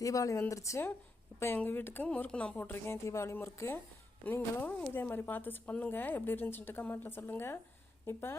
தீபாவளி வந்துருச்சு. இப்போ எங்கள் வீட்டுக்கு முறுக்கு நான் போட்டிருக்கேன். தீபாவளி முறுக்கு. நீங்களும் இதே மாதிரி பார்த்து பண்ணுங்கள் எப்படி இருந்துச்சுன்ட்டு கமெண்ட்டில் சொல்லுங்கள் இப்போ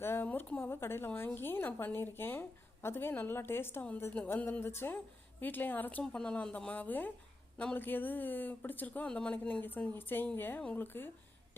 க முறுக்கு மாவு கடையில் வாங்கி நான் பண்ணியிருக்கேன். அதுவே நல்லா டேஸ்ட்டாக வந்து வந்துருந்துச்சு. வீட்லேயும் அரைச்சும் பண்ணலாம் அந்த மாவு. நம்மளுக்கு எது பிடிச்சிருக்கோ அந்த மணிக்கு நீங்கள் செஞ்சு செய்யுங்க. உங்களுக்கு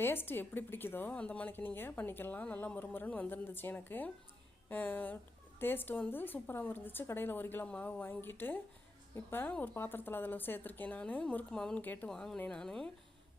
டேஸ்ட்டு எப்படி பிடிக்குதோ அந்த மணிக்கு நீங்கள் பண்ணிக்கலாம். நல்லா முறுமுறுன்னு வந்துருந்துச்சு எனக்கு. டேஸ்ட்டு வந்து சூப்பராகவும் இருந்துச்சு. கடையில் ஒரு கிலோ மாவு வாங்கிட்டு இப்போ ஒரு பாத்திரத்தில் அதில் சேர்த்துருக்கேன் நான். முறுக்கு மாவுன்னு கேட்டு வாங்கினேன் நான்.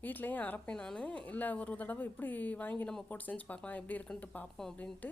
வீட்லேயும் அரைப்பேன் நான். இல்லை ஒரு தடவை இப்படி வாங்கி நம்ம போட்டு செஞ்சு பார்க்கலாம் எப்படி இருக்குன்ட்டு பார்ப்போம் அப்படின்ட்டு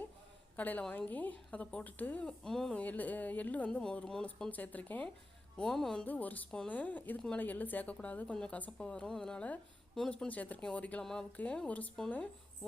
கடையில் வாங்கி அதை போட்டுட்டு மூணு எள்ளு எள்ளு வந்து ஒரு மூணு ஸ்பூன் சேர்த்துருக்கேன். ஓமம் வந்து ஒரு ஸ்பூனு இதுக்கு மேலே எள்ளு சேர்க்கக்கூடாது. கொஞ்சம் கசப்பாக வரும். அதனால் மூணு ஸ்பூன் சேர்த்துருக்கேன். ஒரு கிலோ மாவுக்கு ஒரு ஸ்பூனு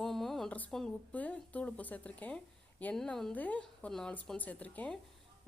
ஓமம் ஒன்றரை ஸ்பூன் உப்பு தூளுப்பு சேர்த்துருக்கேன். எண்ணெய் வந்து ஒரு நாலு ஸ்பூன் சேர்த்துருக்கேன்.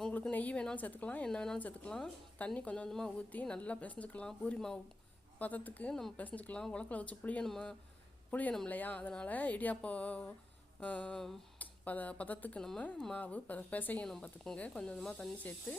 உங்களுக்கு நெய் வேணாலும் சேர்த்துக்கலாம் எண்ணெய் வேணாலும் சேர்த்துக்கலாம். தண்ணி கொஞ்சம் கொஞ்சமாக ஊற்றி நல்லா பிசைஞ்சுக்கலாம். பூரி மாவு பதத்துக்கு நம்ம பிசைஞ்சுக்கலாம். உலக்கில் வச்சு புளியணுமா? புளியணும் இல்லையா? அதனால் இடியாப்போ பத பதத்துக்கு நம்ம மாவு ப பிசையணும் பார்த்துக்குங்க கொஞ்சம் கொஞ்சமாக தண்ணி சேர்த்து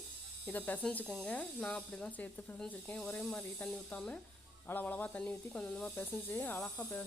இதை பிசைஞ்சுக்கோங்க. நான் அப்படி தான் சேர்த்து பிசைஞ்சிருக்கேன். ஒரே மாதிரி தண்ணி ஊற்றாமல் அளவளவாக தண்ணி ஊற்றி கொஞ்சம் கொஞ்சமாக பிசைஞ்சு அழகாக பெ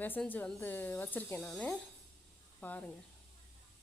பிசைஞ்சு வந்து வச்சுருக்கேன் நான். பாருங்கள்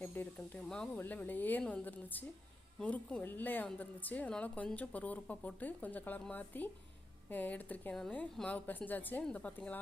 எப்படி இருக்குன்ட்டு. மாவு வெள்ளை வெளியேன்னு வந்துருந்துச்சு. முறுக்கும் வெள்ளையாக வந்துருந்துச்சு. அதனால் கொஞ்சம் பொறுப்பாக போட்டு கொஞ்சம் கலர் மாற்றி எடுத்திருக்கேன் நான். மாவு பிசைஞ்சாச்சு. இந்த பார்த்தீங்களா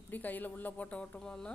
இப்படி கையில் உள்ளே போட்ட ஓட்டோம்னா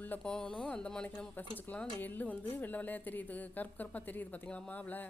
உள்ளே போகணும். அந்த மணிக்கு நம்ம பிசைஞ்சுக்கலாம். அந்த எள்ளு வந்து வெள்ளை வெள்ளையாக தெரியுது. கருப்பு கருப்பாக தெரியுது பார்த்தீங்களா மாவில்.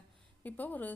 இப்போ ஒரு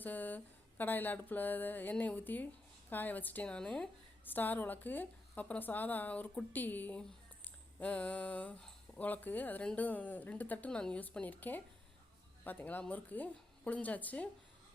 கடாயில் அடுப்பில் எண்ணெய் ஊற்றி காய வச்சுட்டேன் நான். ஸ்டார் உலக்கு அப்புறம் சாதா ஒரு குட்டி உலக்கு. அது ரெண்டும் ரெண்டு தட்டு நான் யூஸ் பண்ணியிருக்கேன். பார்த்தீங்களா முறுக்கு. புளிஞ்சாச்சு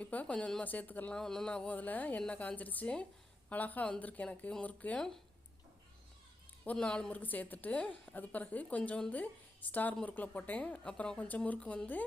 இப்போ கொஞ்சம் கொஞ்சமாக சேர்த்துக்கலாம். ஒன்றுனாவும் அதில் எண்ணெய் காஞ்சிருச்சு. அழகாக வந்திருக்கு எனக்கு முறுக்கு. ஒரு நாலு முறுக்கு சேர்த்துட்டு அது பிறகு கொஞ்சம் வந்து ஸ்டார் முறுக்கில் போட்டேன். அப்புறம் கொஞ்சம் முறுக்கு வந்து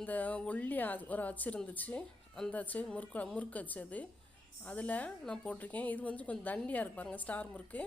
இந்த ஒல்லி ஒரு அச்சு இருந்துச்சு. அந்த அச்சு முறுக்கு முறுக்கு அச்சு அது. அதில் நான் போட்டிருக்கேன். இது வந்து கொஞ்சம் தண்டியாக இருக்கு பாருங்கள் ஸ்டார் முறுக்கு.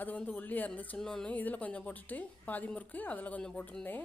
அது வந்து ஒல்லியாக இருந்துச்சு. இன்னொன்று இதில் கொஞ்சம் போட்டுட்டு பாதி முறுக்கு அதில் கொஞ்சம் போட்டிருந்தேன்.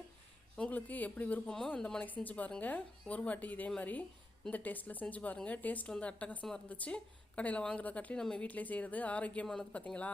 உங்களுக்கு எப்படி விருப்பமோ அந்த மணிக்கு செஞ்சு பாருங்கள் ஒரு வாட்டி இதே மாதிரி இந்த டேஸ்ட்டில் செஞ்சு பாருங்கள் டேஸ்ட் வந்து அட்டகாசமாக இருந்துச்சு. கடையில் வாங்குறத காட்டிலும் நம்ம வீட்டிலே செய்கிறது ஆரோக்கியமானது பார்த்தீங்களா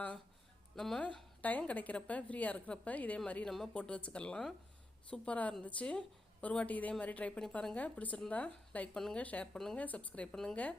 நம்ம டைம் கிடைக்கிறப்ப ஃப்ரீயாக இருக்கிறப்ப இதே மாதிரி நம்ம போட்டு வச்சுக்கலாம். சூப்பராக இருந்துச்சு. ஒரு வாட்டி இதே மாதிரி ட்ரை பண்ணி பாருங்கள் பிடிச்சிருந்தா லைக் பண்ணுங்கள் ஷேர் பண்ணுங்கள் சப்ஸ்கிரைப் பண்ணுங்கள்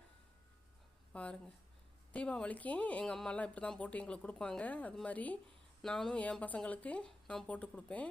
பாருங்கள் தீபாவளிக்கு எங்கள் அம்மாலாம் இப்படி தான் போட்டு எங்களுக்கு கொடுப்பாங்க. அது மாதிரி நானும் என் பசங்களுக்கு நான் போட்டு கொடுப்பேன்.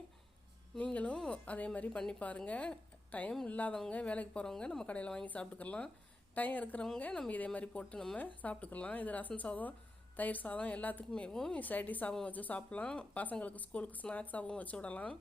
நீங்களும் அதே மாதிரி பண்ணி பாருங்கள் டைம் இல்லாதவங்க வேலைக்கு போகிறவங்க நம்ம கடையில் வாங்கி சாப்பிட்டுக்கலாம். டைம் இருக்கிறவங்க நம்ம இதே மாதிரி போட்டு நம்ம சாப்பிட்டுக்கலாம். இது ரசம் சாதம் தயிர் சாதம் எல்லாத்துக்குமேவும் சைடிஷாகவும் வச்சு சாப்பிட்லாம். பசங்களுக்கு ஸ்கூலுக்கு ஸ்நாக்ஸாகவும் வச்சு விடலாம்.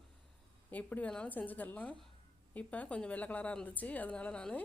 எப்படி வேணாலும் செஞ்சுக்கலாம். இப்போ கொஞ்சம் வெள்ளை கலராக இருந்துச்சு. அதனால் நான்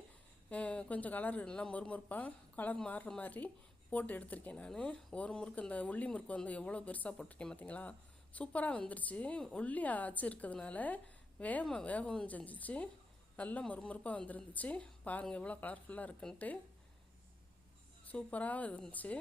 கொஞ்சம் கலர் நல்லா மொறுமொறுப்பாக கலர் மாறுற மாதிரி போட்டு எடுத்திருக்கேன் நான். ஒரு முறுக்கு இந்த உள்ளி முறுக்கு வந்து எவ்வளோ பெருசாக போட்டிருக்கேன் பார்த்தீங்களா சூப்பராக வந்துருச்சு. ஒல்லி ஆச்சு இருக்கிறதுனால வேகமாக வேகவும் செஞ்சிச்சு. நல்லா மொறுமொறுப்பாக வந்துருந்துச்சு. பாருங்கள் எவ்வளோ கலர்ஃபுல்லாக இருக்குன்ட்டு. சூப்பராக இருந்துச்சு.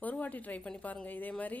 ஒரு வாட்டி ட்ரை பண்ணி பாருங்கள் இதே மாதிரி.